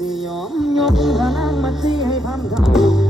จะยอมยกพลังมันที่ให้พันท่า